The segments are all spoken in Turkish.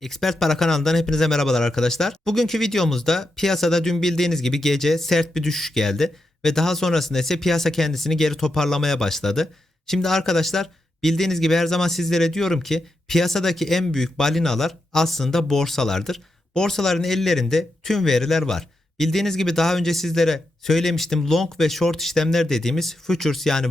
Expert Para kanalından hepinize merhabalar arkadaşlar. Bugünkü videomuzda piyasada dün bildiğiniz gibi gece sert bir düşüş geldi ve daha sonrasında ise piyasa kendisini geri toparlamaya başladı. Şimdi arkadaşlar bildiğiniz gibi her zaman sizlere diyorum ki piyasadaki en büyük balinalar aslında borsalardır. Borsaların ellerinde tüm veriler var. Bildiğiniz gibi daha önce sizlere söylemiştim long ve short işlemler dediğimiz futures yani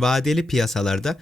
vadeli piyasalarda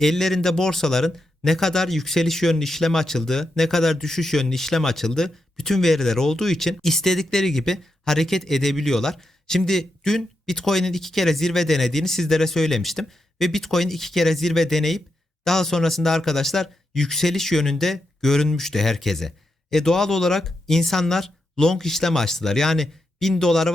ellerinde borsaların ne kadar yükseliş yönlü işlem açıldığı, ne kadar düşüş yönlü işlem açıldığı bütün veriler olduğu için istedikleri gibi hareket edebiliyorlar. Şimdi dün Bitcoin'in iki kere zirve denediğini sizlere söylemiştim ve Bitcoin iki kere zirve deneyip daha sonrasında arkadaşlar yükseliş yönünde görünmüştü herkese. E doğal olarak insanlar long işlem açtılar. Yani 1000 doları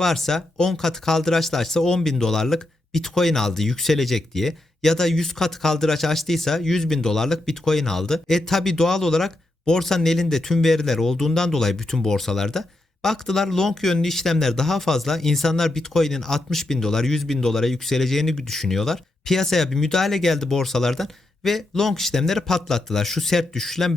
varsa 10 katı kaldıraçla açsa 10 bin dolarlık Bitcoin aldı yükselecek diye. Ya da 100 kat kaldıraç açtıysa 100 bin dolarlık Bitcoin aldı. E tabi doğal olarak borsanın elinde tüm veriler olduğundan dolayı bütün borsalarda baktılar long yönlü işlemler daha fazla. İnsanlar Bitcoin'in 60 bin dolar 100 bin dolara yükseleceğini düşünüyorlar. Piyasaya bir müdahale geldi borsalardan ve long işlemleri patlattılar şu sert düşüşle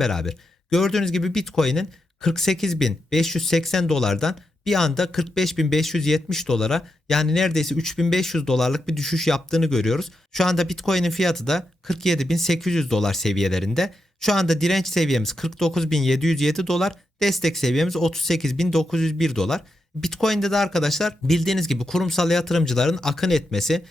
beraber. Gördüğünüz gibi Bitcoin'in 48.580 dolardan bir anda 45.570 dolara yani neredeyse 3.500 dolarlık bir düşüş yaptığını görüyoruz. Şu anda Bitcoin'in fiyatı da 47.800 dolar seviyelerinde. Şu anda direnç seviyemiz 49.707 dolar, destek seviyemiz 38.901 dolar. Bitcoin'de de arkadaşlar bildiğiniz gibi kurumsal yatırımcıların akın etmesi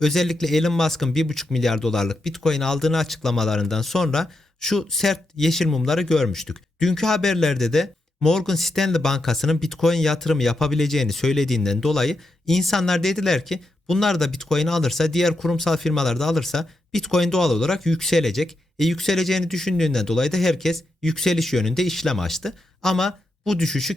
özellikle Elon Musk'ın 1,5 milyar dolarlık Bitcoin aldığını açıklamalarından sonra şu sert yeşil mumları görmüştük. Dünkü haberlerde de Morgan Stanley Bankası'nın Bitcoin yatırımı yapabileceğini söylediğinden dolayı insanlar dediler ki bunlar da Bitcoin alırsa diğer kurumsal firmalar da alırsa Bitcoin doğal olarak yükselecek. E yükseleceğini düşündüğünden dolayı da herkes yükseliş yönünde işlem açtı. Ama bu düşüşü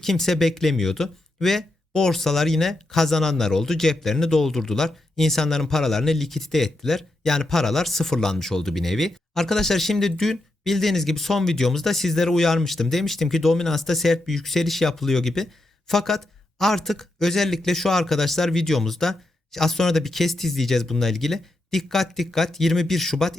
kimse beklemiyordu ve borsalar yine kazananlar oldu. Ceplerini doldurdular. İnsanların paralarını likidite ettiler. Yani paralar sıfırlanmış oldu bir nevi. Arkadaşlar şimdi dün Bildiğiniz gibi son videomuzda sizlere uyarmıştım. Demiştim ki dominansta sert bir yükseliş yapılıyor gibi. Fakat artık özellikle şu arkadaşlar videomuzda az sonra da bir kest izleyeceğiz bununla ilgili. Dikkat dikkat 21 Şubat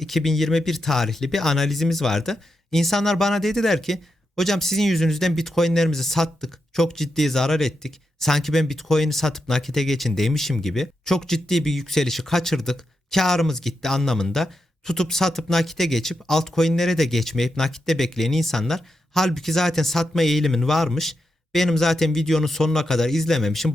2021 tarihli bir analizimiz vardı. İnsanlar bana dediler ki hocam sizin yüzünüzden bitcoinlerimizi sattık. Çok ciddi zarar ettik. Sanki ben bitcoin'i satıp nakite geçin demişim gibi. Çok ciddi bir yükselişi kaçırdık. Karımız gitti anlamında tutup satıp nakite geçip altcoin'lere de geçmeyip nakitte bekleyen insanlar halbuki zaten satma eğilimin varmış. Benim zaten videonun sonuna kadar izlememişim.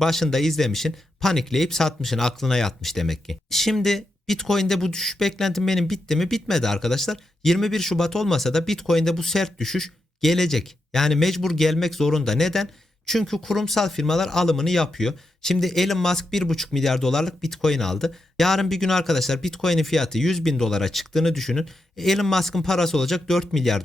Başında izlemişin. Panikleyip satmışın. Aklına yatmış demek ki. Şimdi Bitcoin'de bu düşüş beklentim benim bitti mi? Bitmedi arkadaşlar. 21 Şubat olmasa da Bitcoin'de bu sert düşüş gelecek. Yani mecbur gelmek zorunda. Neden? Çünkü kurumsal firmalar alımını yapıyor. Şimdi Elon Musk 1,5 milyar dolarlık Bitcoin aldı. Yarın bir gün arkadaşlar Bitcoin'in fiyatı 100 bin dolara çıktığını düşünün. Elon Musk'ın parası olacak 4 milyar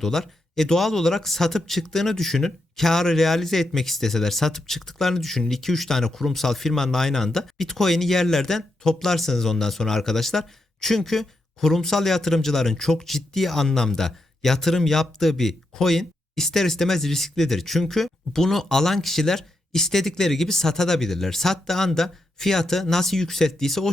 dolar. E doğal olarak satıp çıktığını düşünün. Karı realize etmek isteseler satıp çıktıklarını düşünün. 2-3 tane kurumsal firmanın aynı anda Bitcoin'i yerlerden toplarsınız ondan sonra arkadaşlar. Çünkü kurumsal yatırımcıların çok ciddi anlamda yatırım yaptığı bir coin ister istemez risklidir. Çünkü bunu alan kişiler istedikleri gibi satabilirler. Sattığı anda fiyatı nasıl yükselttiyse o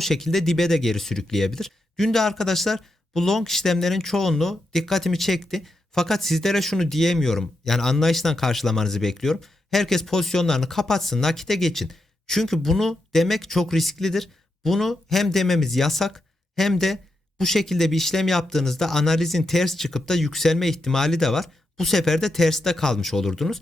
şekilde dibe de geri sürükleyebilir. Dün de arkadaşlar bu long işlemlerin çoğunluğu dikkatimi çekti. Fakat sizlere şunu diyemiyorum. Yani anlayışla karşılamanızı bekliyorum. Herkes pozisyonlarını kapatsın, nakite geçin. Çünkü bunu demek çok risklidir. Bunu hem dememiz yasak hem de bu şekilde bir işlem yaptığınızda analizin ters çıkıp da yükselme ihtimali de var. Bu sefer de terste kalmış olurdunuz.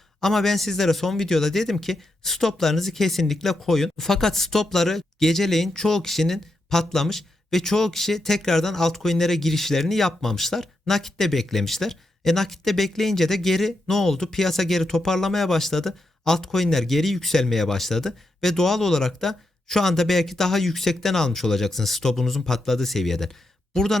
Ama ben sizlere son videoda dedim ki stoplarınızı kesinlikle koyun. Fakat stopları geceleyin çoğu kişinin patlamış ve çoğu kişi tekrardan altcoin'lere girişlerini yapmamışlar. Nakitte beklemişler. E nakitte bekleyince de geri ne oldu? Piyasa geri toparlamaya başladı. Altcoin'ler geri yükselmeye başladı ve doğal olarak da şu anda belki daha yüksekten almış olacaksınız stopunuzun patladığı seviyeden. Burada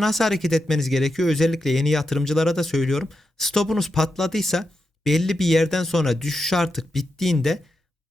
nasıl hareket etmeniz gerekiyor? Özellikle yeni yatırımcılara da söylüyorum. Stopunuz patladıysa belli bir yerden sonra düşüş artık bittiğinde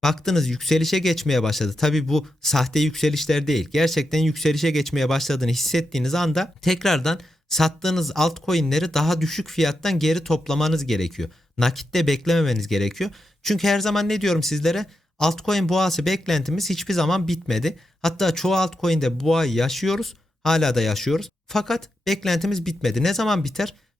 baktınız yükselişe geçmeye başladı. Tabi bu sahte yükselişler değil. Gerçekten yükselişe geçmeye başladığını hissettiğiniz anda tekrardan sattığınız altcoin'leri daha düşük fiyattan geri toplamanız gerekiyor. Nakitte beklememeniz gerekiyor. Çünkü her zaman ne diyorum sizlere? Altcoin boğası beklentimiz hiçbir zaman bitmedi. Hatta çoğu altcoin'de boğayı yaşıyoruz. Hala da yaşıyoruz. Fakat beklentimiz bitmedi. Ne zaman biter?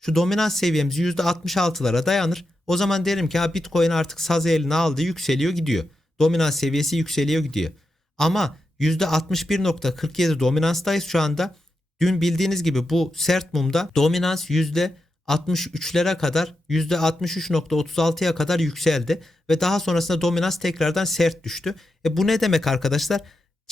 Şu dominans seviyemiz %66'lara dayanır. O zaman derim ki ha Bitcoin artık saz eline aldı yükseliyor gidiyor. Dominans seviyesi yükseliyor gidiyor. Ama %61.47 dominanstayız şu anda. Dün bildiğiniz gibi bu sert mumda dominans %63'lere kadar %63.36'ya kadar yükseldi ve daha sonrasında dominans tekrardan sert düştü. E bu ne demek arkadaşlar?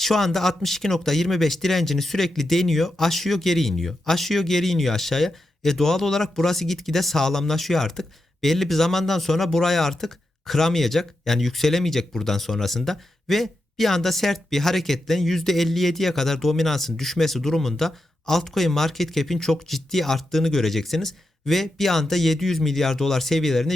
Şu anda 62.25 direncini sürekli deniyor, aşıyor, geri iniyor. Aşıyor, geri iniyor aşağıya. E doğal olarak burası gitgide sağlamlaşıyor artık. Belli bir zamandan sonra burayı artık kıramayacak. Yani yükselemeyecek buradan sonrasında ve bir anda sert bir hareketle %57'ye kadar dominansın düşmesi durumunda altcoin market cap'in çok ciddi arttığını göreceksiniz ve bir anda 700 milyar dolar seviyelerine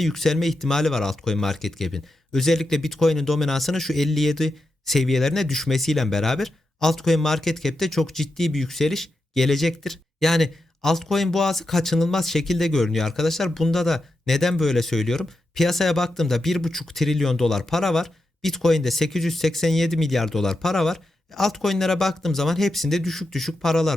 yükselme ihtimali var altcoin market cap'in. Özellikle Bitcoin'in dominansının şu 57 seviyelerine düşmesiyle beraber altcoin market cap'te çok ciddi bir yükseliş gelecektir. Yani altcoin boğazı kaçınılmaz şekilde görünüyor arkadaşlar. Bunda da neden böyle söylüyorum? Piyasaya baktığımda 1,5 trilyon dolar para var. Bitcoin'de 887 milyar dolar para var. Altcoin'lere baktığım zaman hepsinde düşük düşük paralar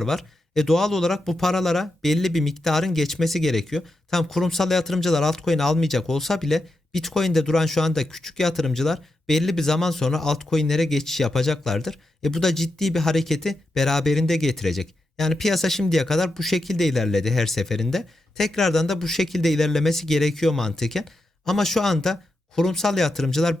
var. E doğal olarak bu paralara belli bir miktarın geçmesi gerekiyor. Tam kurumsal yatırımcılar altcoin almayacak olsa bile Bitcoin'de duran şu anda küçük yatırımcılar belli bir zaman sonra altcoin'lere geçiş yapacaklardır. E bu da ciddi bir hareketi beraberinde getirecek. Yani piyasa şimdiye kadar bu şekilde ilerledi her seferinde. Tekrardan da bu şekilde ilerlemesi gerekiyor mantıken. Ama şu anda kurumsal yatırımcılar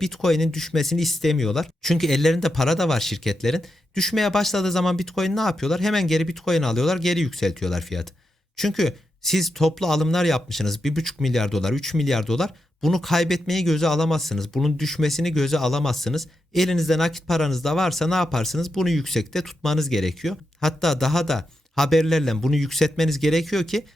Bitcoin'in düşmesini istemiyorlar. Çünkü ellerinde para da var şirketlerin. Düşmeye başladığı zaman Bitcoin ne yapıyorlar? Hemen geri Bitcoin alıyorlar, geri yükseltiyorlar fiyatı. Çünkü siz toplu alımlar yapmışsınız. 1,5 milyar dolar, 3 milyar dolar. Bunu kaybetmeyi göze alamazsınız. Bunun düşmesini göze alamazsınız. Elinizde nakit paranız da varsa ne yaparsınız? Bunu yüksekte tutmanız gerekiyor. Hatta daha da haberlerle bunu yükseltmeniz gerekiyor ki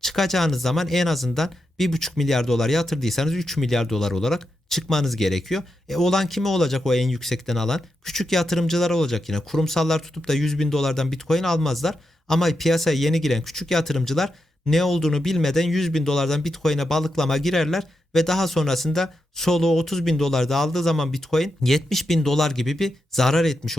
çıkacağınız zaman en azından 1,5 milyar dolar yatırdıysanız 3 milyar dolar olarak çıkmanız gerekiyor. E olan kime olacak o en yüksekten alan? Küçük yatırımcılar olacak yine. Kurumsallar tutup da 100 bin dolardan bitcoin almazlar. Ama piyasaya yeni giren küçük yatırımcılar ne olduğunu bilmeden 100 bin dolardan bitcoin'e balıklama girerler ve daha sonrasında soluğu 30 bin dolarda aldığı zaman bitcoin 70 bin dolar gibi bir zarar etmiş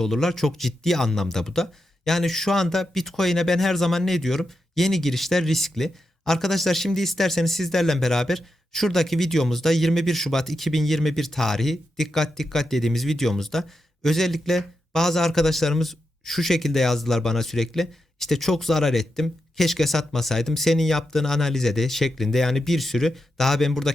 olurlar. Çok ciddi anlamda bu da. Yani şu anda bitcoin'e ben her zaman ne diyorum? Yeni girişler riskli. Arkadaşlar şimdi isterseniz sizlerle beraber şuradaki videomuzda 21 Şubat 2021 tarihi dikkat dikkat dediğimiz videomuzda özellikle bazı arkadaşlarımız şu şekilde yazdılar bana sürekli. İşte çok zarar ettim. Keşke satmasaydım. Senin yaptığın analize de şeklinde yani bir sürü daha ben burada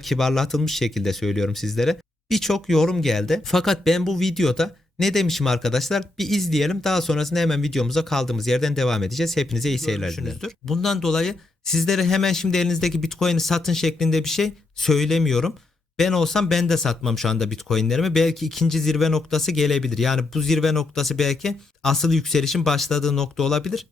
kibarlatılmış şekilde söylüyorum sizlere. Birçok yorum geldi. Fakat ben bu videoda ne demişim arkadaşlar? Bir izleyelim. Daha sonrasında hemen videomuza kaldığımız yerden devam edeceğiz. Hepinize iyi seyirler dilerim. Bundan dolayı sizlere hemen şimdi elinizdeki Bitcoin'i satın şeklinde bir şey söylemiyorum. Ben olsam ben de satmam şu anda Bitcoin'lerimi. Belki ikinci zirve noktası gelebilir. Yani bu zirve noktası belki asıl yükselişin başladığı nokta olabilir.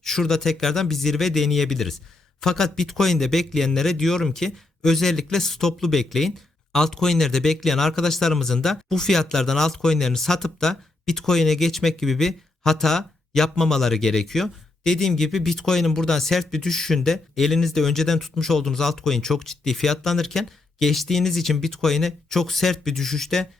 Şurada tekrardan bir zirve deneyebiliriz. Fakat Bitcoin'de bekleyenlere diyorum ki özellikle stoplu bekleyin. Altcoin'lerde bekleyen arkadaşlarımızın da bu fiyatlardan altcoin'lerini satıp da Bitcoin'e geçmek gibi bir hata yapmamaları gerekiyor. Dediğim gibi Bitcoin'in buradan sert bir düşüşünde elinizde önceden tutmuş olduğunuz altcoin çok ciddi fiyatlanırken geçtiğiniz için Bitcoin'e çok sert bir düşüşte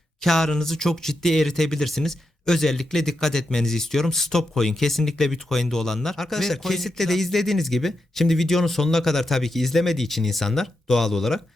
karınızı çok ciddi eritebilirsiniz. Özellikle dikkat etmenizi istiyorum. Stop coin kesinlikle Bitcoin'de olanlar. Arkadaşlar Ve coin kesitte de izlediğiniz gibi şimdi videonun sonuna kadar tabii ki izlemediği için insanlar doğal olarak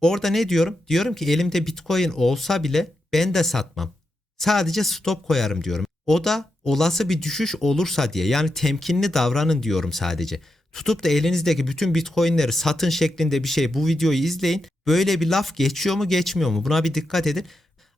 orada ne diyorum? Diyorum ki elimde Bitcoin olsa bile ben de satmam. Sadece stop koyarım diyorum. O da olası bir düşüş olursa diye yani temkinli davranın diyorum sadece. Tutup da elinizdeki bütün bitcoinleri satın şeklinde bir şey bu videoyu izleyin. Böyle bir laf geçiyor mu geçmiyor mu buna bir dikkat edin.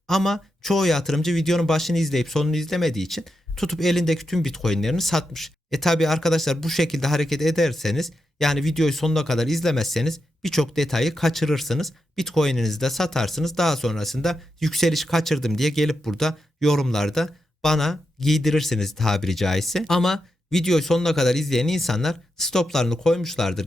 Ama çoğu yatırımcı videonun başını izleyip sonunu izlemediği için tutup elindeki tüm bitcoinlerini satmış. E tabi arkadaşlar bu şekilde hareket ederseniz yani videoyu sonuna kadar izlemezseniz birçok detayı kaçırırsınız. Bitcoin'inizi de satarsınız. Daha sonrasında yükseliş kaçırdım diye gelip burada yorumlarda bana giydirirsiniz tabiri caizse. Ama videoyu sonuna kadar izleyen insanlar stoplarını koymuşlardır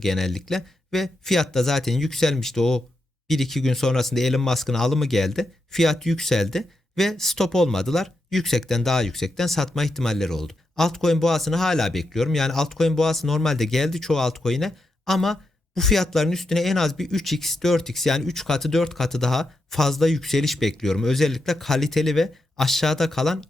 genellikle ve fiyat da zaten yükselmişti. O 1-2 gün sonrasında Elon Musk'ın alımı geldi. Fiyat yükseldi ve stop olmadılar. Yüksekten daha yüksekten satma ihtimalleri oldu. Altcoin boğasını hala bekliyorum. Yani altcoin boğası normalde geldi çoğu altcoin'e ama bu fiyatların üstüne en az bir 3x 4x yani 3 katı 4 katı daha fazla yükseliş bekliyorum. Özellikle kaliteli ve aşağıda kalan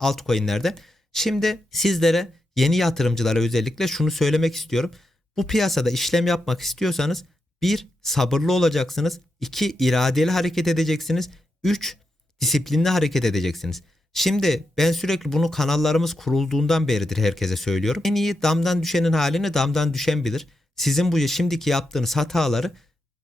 altcoin'lerde. Şimdi sizlere yeni yatırımcılara özellikle şunu söylemek istiyorum. Bu piyasada işlem yapmak istiyorsanız Bir, sabırlı olacaksınız. İki, iradeli hareket edeceksiniz. Üç, disiplinli hareket edeceksiniz. Şimdi ben sürekli bunu kanallarımız kurulduğundan beridir herkese söylüyorum. En iyi damdan düşenin halini damdan düşen bilir. Sizin bu şimdiki yaptığınız hataları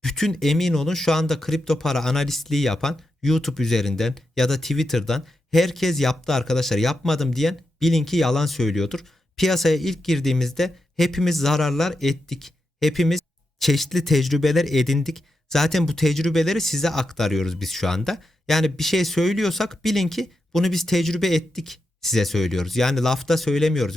bütün emin olun şu anda kripto para analistliği yapan YouTube üzerinden ya da Twitter'dan herkes yaptı arkadaşlar. Yapmadım diyen bilin ki yalan söylüyordur. Piyasaya ilk girdiğimizde hepimiz zararlar ettik. Hepimiz çeşitli tecrübeler edindik. Zaten bu tecrübeleri size aktarıyoruz biz şu anda. Yani bir şey söylüyorsak bilin ki bunu biz tecrübe ettik size söylüyoruz. Yani lafta söylemiyoruz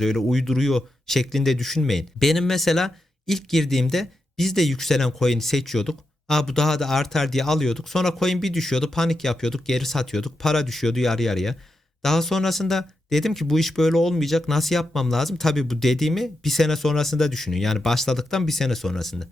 öyle uyduruyor şeklinde düşünmeyin. Benim mesela ilk girdiğimde biz de yükselen coin seçiyorduk. Aa bu daha da artar diye alıyorduk. Sonra coin bir düşüyordu panik yapıyorduk geri satıyorduk. Para düşüyordu yarı yarıya. Daha sonrasında dedim ki bu iş böyle olmayacak nasıl yapmam lazım? Tabi bu dediğimi bir sene sonrasında düşünün. Yani başladıktan bir sene sonrasında.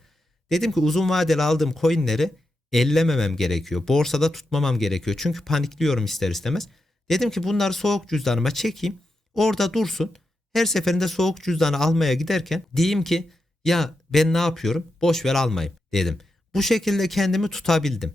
Dedim ki uzun vadeli aldığım coinleri ellememem gerekiyor. Borsada tutmamam gerekiyor. Çünkü panikliyorum ister istemez. Dedim ki bunları soğuk cüzdanıma çekeyim. Orada dursun. Her seferinde soğuk cüzdanı almaya giderken diyeyim ki ya ben ne yapıyorum? Boş ver almayayım dedim. Bu şekilde kendimi tutabildim.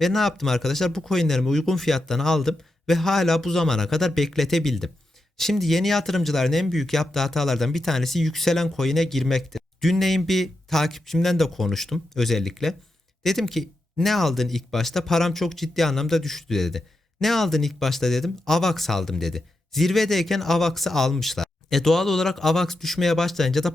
Ve ne yaptım arkadaşlar? Bu coinlerimi uygun fiyattan aldım ve hala bu zamana kadar bekletebildim. Şimdi yeni yatırımcıların en büyük yaptığı hatalardan bir tanesi yükselen coin'e girmektir. Dünleyin bir takipçimden de konuştum özellikle. Dedim ki ne aldın ilk başta? Param çok ciddi anlamda düştü dedi. Ne aldın ilk başta dedim. AVAX aldım dedi. Zirvedeyken AVAX'ı almışlar. E doğal olarak AVAX düşmeye başlayınca da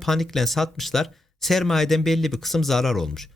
panikle satmışlar. Sermayeden belli bir kısım zarar olmuş.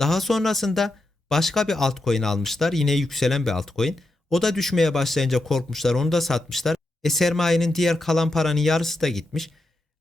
Daha sonrasında başka bir altcoin almışlar. Yine yükselen bir altcoin. O da düşmeye başlayınca korkmuşlar onu da satmışlar. E sermayenin diğer kalan paranın yarısı da gitmiş.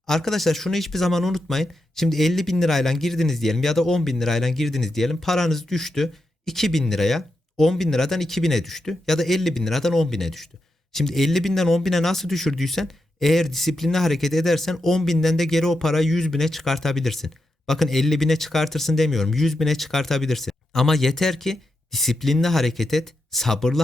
Arkadaşlar şunu hiçbir zaman unutmayın. Şimdi 50 bin lirayla girdiniz diyelim ya da 10 bin lirayla girdiniz diyelim. Paranız düştü 2 bin liraya. 10 bin liradan 2 bine düştü. Ya da 50 bin liradan 10 bine düştü. Şimdi 50 binden 10 bine nasıl düşürdüysen eğer disiplinli hareket edersen 10 binden de geri o parayı 100 bine çıkartabilirsin. Bakın 50 bine çıkartırsın demiyorum 100 bine çıkartabilirsin. Ama yeter ki disiplinli hareket et, sabırlı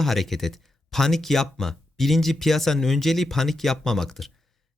hareket et. Panik yapma. Birinci piyasanın önceliği panik yapmamaktır.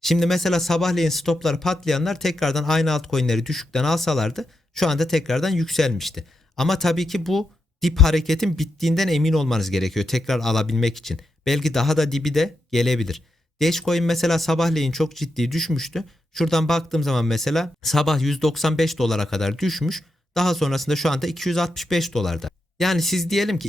Şimdi mesela sabahleyin stopları patlayanlar tekrardan aynı altcoin'leri düşükten alsalardı şu anda tekrardan yükselmişti. Ama tabii ki bu dip hareketin bittiğinden emin olmanız gerekiyor tekrar alabilmek için. Belki daha da dibi de gelebilir. Dogecoin mesela sabahleyin çok ciddi düşmüştü. Şuradan baktığım zaman mesela sabah 195 dolara kadar düşmüş. Daha sonrasında şu anda 265 dolarda. Yani siz diyelim ki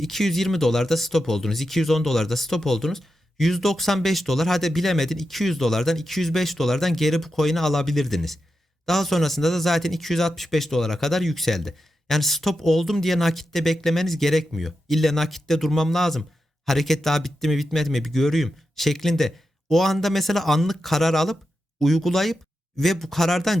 220 dolarda stop oldunuz, 210 dolarda stop oldunuz. 195 dolar hadi bilemedin 200 dolardan 205 dolardan geri bu coin'i alabilirdiniz. Daha sonrasında da zaten 265 dolara kadar yükseldi. Yani stop oldum diye nakitte beklemeniz gerekmiyor. İlle nakitte durmam lazım. Hareket daha bitti mi bitmedi mi bir göreyim şeklinde. O anda mesela anlık karar alıp uygulayıp ve bu karardan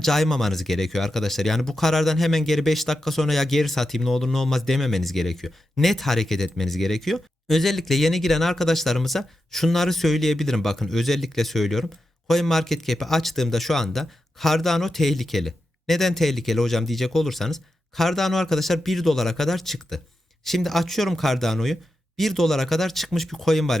caymamanız gerekiyor arkadaşlar. Yani bu karardan hemen geri 5 dakika sonra ya geri satayım ne olur ne olmaz dememeniz gerekiyor. Net hareket etmeniz gerekiyor. Özellikle yeni giren arkadaşlarımıza şunları söyleyebilirim. Bakın özellikle söylüyorum. Coin Market Cap'i açtığımda şu anda Cardano tehlikeli. Neden tehlikeli hocam diyecek olursanız Cardano arkadaşlar 1 dolara kadar çıktı. Şimdi açıyorum Cardano'yu. 1 dolara kadar çıkmış bir coin var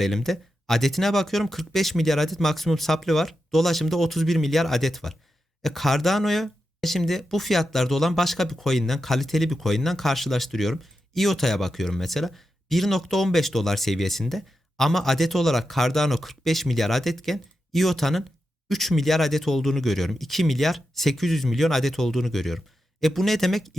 elimde. Adetine bakıyorum 45 milyar adet maksimum supply var. Dolaşımda 31 milyar adet var. E Cardano'ya şimdi bu fiyatlarda olan başka bir coin'den kaliteli bir coin'den karşılaştırıyorum. IOTA'ya bakıyorum mesela. 1.15 dolar seviyesinde ama adet olarak Cardano 45 milyar adetken IOTA'nın 3 milyar adet olduğunu görüyorum. 2 milyar 800 milyon adet olduğunu görüyorum. E bu ne demek?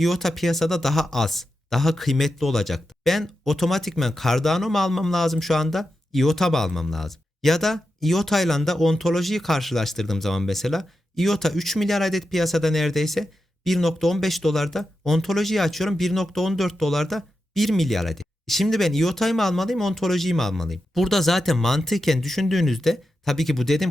IOTA piyasada daha az, daha kıymetli olacaktı. Ben otomatikmen Cardano mu almam lazım şu anda? IOTA mı almam lazım? Ya da IOTA ile de ontolojiyi karşılaştırdığım zaman mesela IOTA 3 milyar adet piyasada neredeyse 1.15 dolarda ontolojiyi açıyorum 1.14 dolarda 1 milyar adet. Şimdi ben IOTA'yı mı almalıyım ontolojiyi mi almalıyım? Burada zaten mantıken düşündüğünüzde tabii ki bu dedim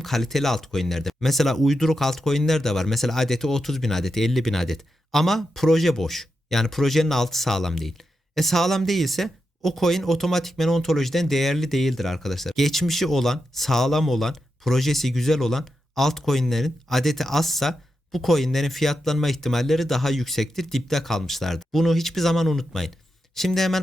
kaliteli altcoin'lerde. Mesela uyduruk altcoin'ler de var. Mesela adeti 30 bin adet 50 bin adet. Ama proje boş. Yani projenin altı sağlam değil. E sağlam değilse o coin otomatikmen ontolojiden değerli değildir arkadaşlar. Geçmişi olan, sağlam olan, projesi güzel olan altcoin'lerin adeti azsa bu coin'lerin fiyatlanma ihtimalleri daha yüksektir. Dipte kalmışlardır. Bunu hiçbir zaman unutmayın. Şimdi hemen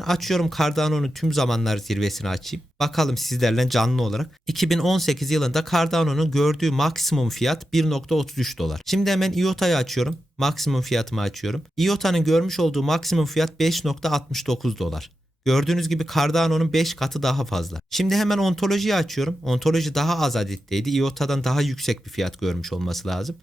açıyorum Cardano'nun tüm zamanlar zirvesini açayım. Bakalım sizlerle canlı olarak. 2018 yılında Cardano'nun gördüğü maksimum fiyat 1.33 dolar. Şimdi hemen IOTA'yı açıyorum. Maksimum fiyatımı açıyorum. IOTA'nın görmüş olduğu maksimum fiyat 5.69 dolar. Gördüğünüz gibi Cardano'nun 5 katı daha fazla. Şimdi hemen ontolojiyi açıyorum. Ontoloji daha az adetteydi. IOTA'dan daha yüksek bir fiyat görmüş olması lazım.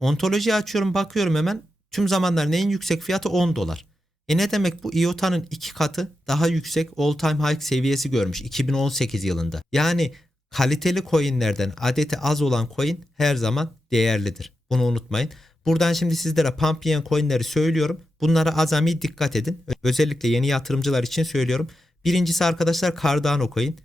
Ontolojiyi açıyorum bakıyorum hemen. Tüm zamanların en yüksek fiyatı 10 dolar. E ne demek bu IOTA'nın iki katı daha yüksek all time high seviyesi görmüş 2018 yılında. Yani kaliteli coinlerden adeti az olan coin her zaman değerlidir. Bunu unutmayın. Buradan şimdi sizlere pump yiyen coinleri söylüyorum. Bunlara azami dikkat edin. Özellikle yeni yatırımcılar için söylüyorum. Birincisi arkadaşlar Cardano coin.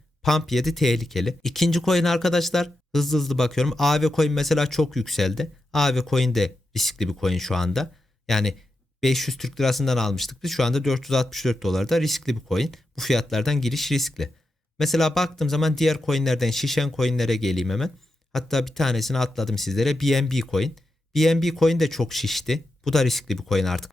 Pump 7 tehlikeli. İkinci coin arkadaşlar hızlı hızlı bakıyorum. AV coin mesela çok yükseldi. AV coin de riskli bir coin şu anda. Yani 500 Türk lirasından almıştık biz. Şu anda 464 dolarda riskli bir coin. Bu fiyatlardan giriş riskli. Mesela baktığım zaman diğer coinlerden şişen coinlere geleyim hemen. Hatta bir tanesini atladım sizlere. BNB coin. BNB coin de çok şişti. Bu da riskli bir coin artık.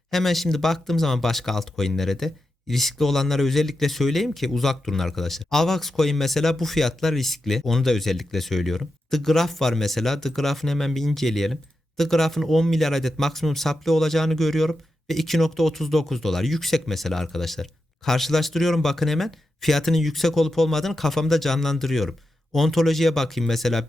Hemen şimdi baktığım zaman başka altcoin'lere de riskli olanlara özellikle söyleyeyim ki uzak durun arkadaşlar. Avax coin mesela bu fiyatlar riskli. Onu da özellikle söylüyorum. The Graph var mesela. The Graph'ını hemen bir inceleyelim. The Graph'ın 10 milyar adet maksimum supply olacağını görüyorum ve 2.39 dolar. Yüksek mesela arkadaşlar. Karşılaştırıyorum bakın hemen. Fiyatının yüksek olup olmadığını kafamda canlandırıyorum. Ontolojiye bakayım mesela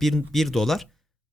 1, 1 dolar.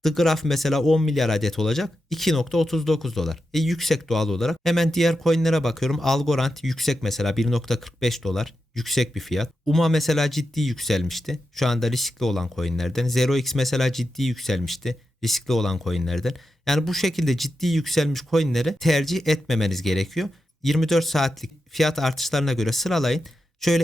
The Graph mesela 10 milyar adet olacak. 2.39 dolar. E yüksek doğal olarak. Hemen diğer coinlere bakıyorum. Algorand yüksek mesela 1.45 dolar. Yüksek bir fiyat. UMA mesela ciddi yükselmişti. Şu anda riskli olan coinlerden. 0x mesela ciddi yükselmişti. Riskli olan coinlerden. Yani bu şekilde ciddi yükselmiş coinleri tercih etmemeniz gerekiyor. 24 saatlik fiyat artışlarına göre sıralayın. Şöyle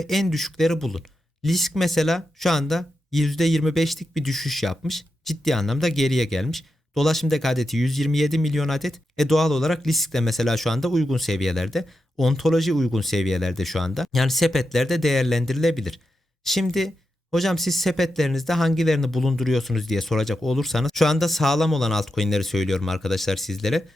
en düşükleri bulun. Lisk mesela şu anda %25'lik bir düşüş yapmış. Ciddi anlamda geriye gelmiş. Dolaşımdaki adeti 127 milyon adet. E doğal olarak Lisk de mesela şu anda uygun seviyelerde. Ontoloji uygun seviyelerde şu anda. Yani sepetlerde değerlendirilebilir. Şimdi hocam siz sepetlerinizde hangilerini bulunduruyorsunuz diye soracak olursanız şu anda sağlam olan altcoin'leri söylüyorum arkadaşlar sizlere.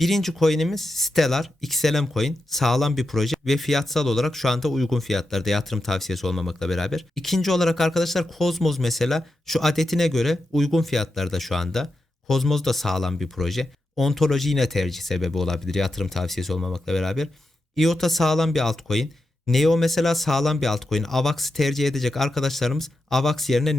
Birinci coin'imiz Stellar XLM coin. Sağlam bir proje ve fiyatsal olarak şu anda uygun fiyatlarda yatırım tavsiyesi olmamakla beraber. İkinci olarak arkadaşlar Cosmos mesela şu adetine göre uygun fiyatlarda şu anda. Cosmos da sağlam bir proje. Ontoloji yine tercih sebebi olabilir yatırım tavsiyesi olmamakla beraber. IOTA sağlam bir altcoin. Neo mesela sağlam bir altcoin. AVAX'ı tercih edecek arkadaşlarımız AVAX yerine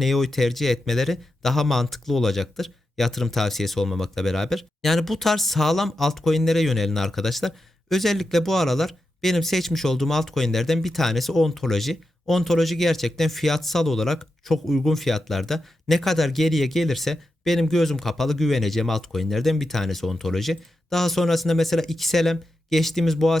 Neo'yu tercih etmeleri daha mantıklı olacaktır yatırım tavsiyesi olmamakla beraber. Yani bu tarz sağlam altcoin'lere yönelin arkadaşlar. Özellikle bu aralar benim seçmiş olduğum altcoin'lerden bir tanesi ontoloji. Ontoloji gerçekten fiyatsal olarak çok uygun fiyatlarda. Ne kadar geriye gelirse benim gözüm kapalı güveneceğim altcoin'lerden bir tanesi ontoloji. Daha sonrasında mesela XLM geçtiğimiz boğa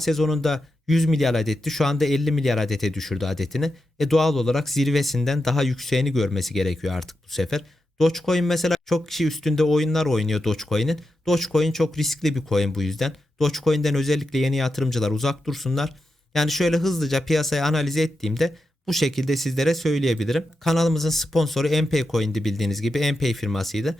sezonunda 100 milyar adetti. Şu anda 50 milyar adete düşürdü adetini. E doğal olarak zirvesinden daha yükseğini görmesi gerekiyor artık bu sefer. Dogecoin mesela çok kişi üstünde oyunlar oynuyor Dogecoin'in. Dogecoin çok riskli bir coin bu yüzden. Dogecoin'den özellikle yeni yatırımcılar uzak dursunlar. Yani şöyle hızlıca piyasayı analiz ettiğimde bu şekilde sizlere söyleyebilirim. Kanalımızın sponsoru MP Coin'di bildiğiniz gibi MP firmasıydı.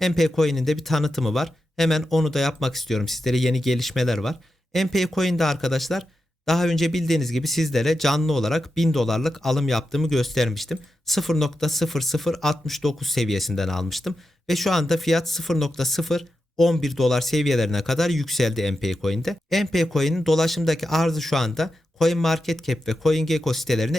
MP Coin'in de bir tanıtımı var. Hemen onu da yapmak istiyorum. Sizlere yeni gelişmeler var. MP Coin'de arkadaşlar daha önce bildiğiniz gibi sizlere canlı olarak 1000 dolarlık alım yaptığımı göstermiştim. 0.0069 seviyesinden almıştım. Ve şu anda fiyat 0.011 dolar seviyelerine kadar yükseldi MP Coin'de. MP Coin'in dolaşımdaki arzı şu anda CoinMarketCap ve CoinGecko sitelerine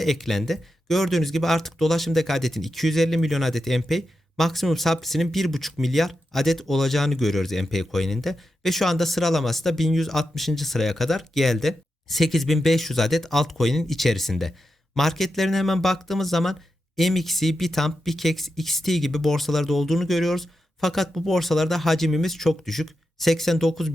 eklendi. Gördüğünüz gibi artık dolaşımdaki adetin 250 milyon adet MP maksimum supply'sinin 1,5 milyar adet olacağını görüyoruz MP Coin'in de. Ve şu anda sıralaması da 1160. sıraya kadar geldi. 8500 adet altcoin'in içerisinde. Marketlerine hemen baktığımız zaman MXC, Bitamp, Bikex, XT gibi borsalarda olduğunu görüyoruz. Fakat bu borsalarda hacimimiz çok düşük. 89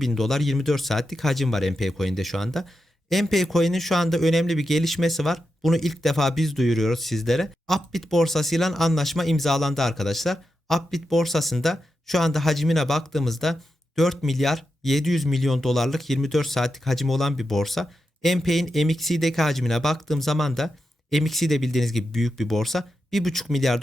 bin dolar 24 saatlik hacim var MP Coin'de şu anda. MP Coin'in şu anda önemli bir gelişmesi var. Bunu ilk defa biz duyuruyoruz sizlere. Upbit borsasıyla anlaşma imzalandı arkadaşlar. Upbit borsasında şu anda hacmine baktığımızda 4 milyar 700 milyon dolarlık 24 saatlik hacmi olan bir borsa. MP'in MXC'deki hacmine baktığım zaman da MXC de bildiğiniz gibi büyük bir borsa. 1,5 milyar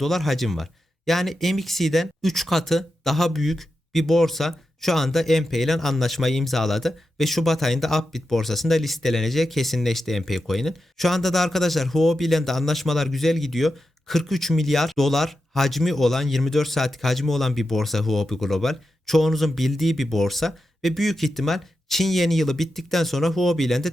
dolar hacim var. Yani MXC'den 3 katı daha büyük bir borsa şu anda MP ile anlaşmayı imzaladı ve Şubat ayında Upbit borsasında listeleneceği kesinleşti MP coin'in. Şu anda da arkadaşlar Huobi ile de anlaşmalar güzel gidiyor. 43 milyar dolar hacmi olan 24 saatlik hacmi olan bir borsa Huobi Global. Çoğunuzun bildiği bir borsa ve büyük ihtimal Çin yeni yılı bittikten sonra Huobi ile de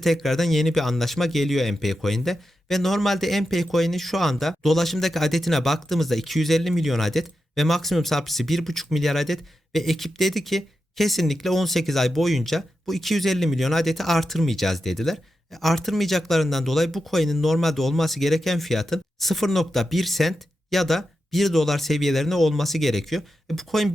tekrardan yeni bir anlaşma geliyor MP Coin'de. Ve normalde MP Coin'in şu anda dolaşımdaki adetine baktığımızda 250 milyon adet ve maksimum supply'si 1,5 milyar adet ve ekip dedi ki kesinlikle 18 ay boyunca bu 250 milyon adeti artırmayacağız dediler. E, artırmayacaklarından dolayı bu coin'in normalde olması gereken fiyatın 0.1 sent ya da 1 dolar seviyelerinde olması gerekiyor. E, bu coin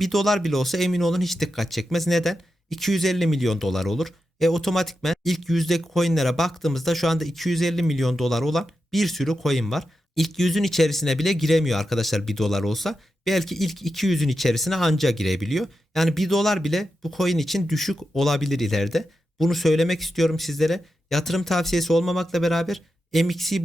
1 dolar bile olsa emin olun hiç dikkat çekmez. Neden? 250 milyon dolar olur. E otomatikmen ilk yüzdeki coinlere baktığımızda şu anda 250 milyon dolar olan bir sürü coin var. İlk yüzün içerisine bile giremiyor arkadaşlar 1 dolar olsa. Belki ilk 200'ün içerisine anca girebiliyor. Yani 1 dolar bile bu coin için düşük olabilir ileride. Bunu söylemek istiyorum sizlere. Yatırım tavsiyesi olmamakla beraber MXC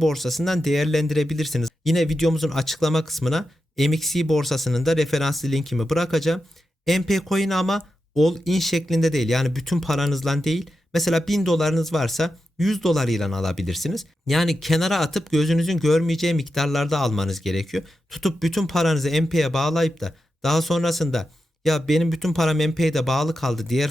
borsasından değerlendirebilirsiniz. Yine videomuzun açıklama kısmına MXC borsasının da referanslı linkimi bırakacağım. MP coin ama all in şeklinde değil. Yani bütün paranızla değil. Mesela 1000 dolarınız varsa 100 dolar ile alabilirsiniz. Yani kenara atıp gözünüzün görmeyeceği miktarlarda almanız gerekiyor. Tutup bütün paranızı MP'ye bağlayıp da daha sonrasında ya benim bütün param MP'ye bağlı kaldı diğer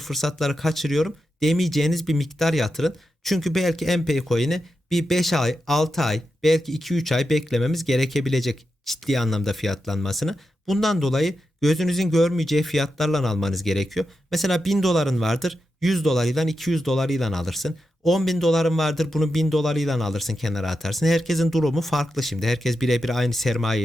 fırsatları kaçırıyorum demeyeceğiniz bir miktar yatırın. Çünkü belki MP coin'i bir 5 ay, 6 ay, belki 2-3 ay beklememiz gerekebilecek ciddi anlamda fiyatlanmasını. Bundan dolayı gözünüzün görmeyeceği fiyatlarla almanız gerekiyor. Mesela 1000 doların vardır 100 dolarıyla 200 dolarıyla alırsın. 10 bin doların vardır bunu 1000 dolarıyla alırsın kenara atarsın. Herkesin durumu farklı şimdi. Herkes birebir aynı sermaye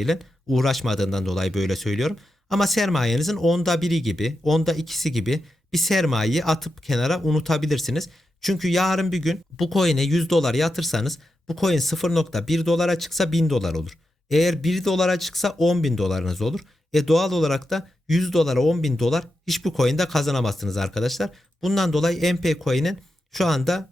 ile uğraşmadığından dolayı böyle söylüyorum. Ama sermayenizin onda biri gibi, onda ikisi gibi bir sermayeyi atıp kenara unutabilirsiniz. Çünkü yarın bir gün bu coin'e 100 dolar yatırsanız bu coin 0.1 dolara çıksa 1000 dolar olur. Eğer 1 dolara çıksa 10 bin dolarınız olur. E doğal olarak da 100 dolara 10 bin dolar hiçbir coin'de kazanamazsınız arkadaşlar. Bundan dolayı MP coin'in şu anda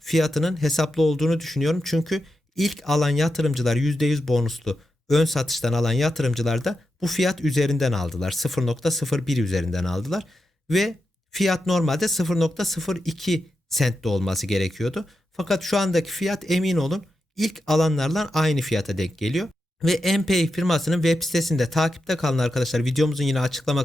fiyatının hesaplı olduğunu düşünüyorum. Çünkü ilk alan yatırımcılar %100 bonuslu ön satıştan alan yatırımcılar da bu fiyat üzerinden aldılar. 0.01 üzerinden aldılar. Ve fiyat normalde 0.02 sentte olması gerekiyordu. Fakat şu andaki fiyat emin olun ilk alanlarla aynı fiyata denk geliyor. Ve MPay firmasının web sitesinde takipte kalın arkadaşlar. Videomuzun yine açıklama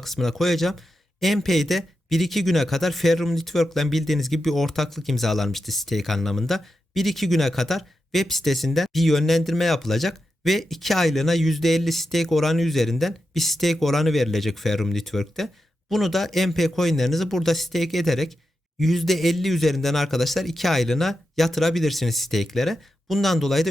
kısmına koyacağım. MPay'de 1-2 güne kadar Ferrum Network ile bildiğiniz gibi bir ortaklık imzalanmıştı stake anlamında. 1-2 güne kadar web sitesinden bir yönlendirme yapılacak ve 2 aylığına %50 stake oranı üzerinden bir stake oranı verilecek Ferrum Network'te. Bunu da MP coinlerinizi burada stake ederek %50 üzerinden arkadaşlar 2 aylığına yatırabilirsiniz stake'lere. Bundan dolayı da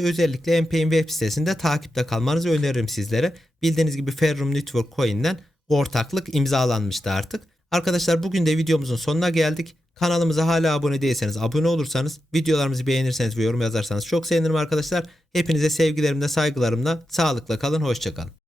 özellikle MP'in web sitesinde takipte kalmanızı öneririm sizlere. Bildiğiniz gibi Ferrum Network Coin'den ortaklık imzalanmıştı artık. Arkadaşlar bugün de videomuzun sonuna geldik. Kanalımıza hala abone değilseniz abone olursanız, videolarımızı beğenirseniz ve yorum yazarsanız çok sevinirim arkadaşlar. Hepinize sevgilerimle, saygılarımla, sağlıkla kalın, hoşçakalın.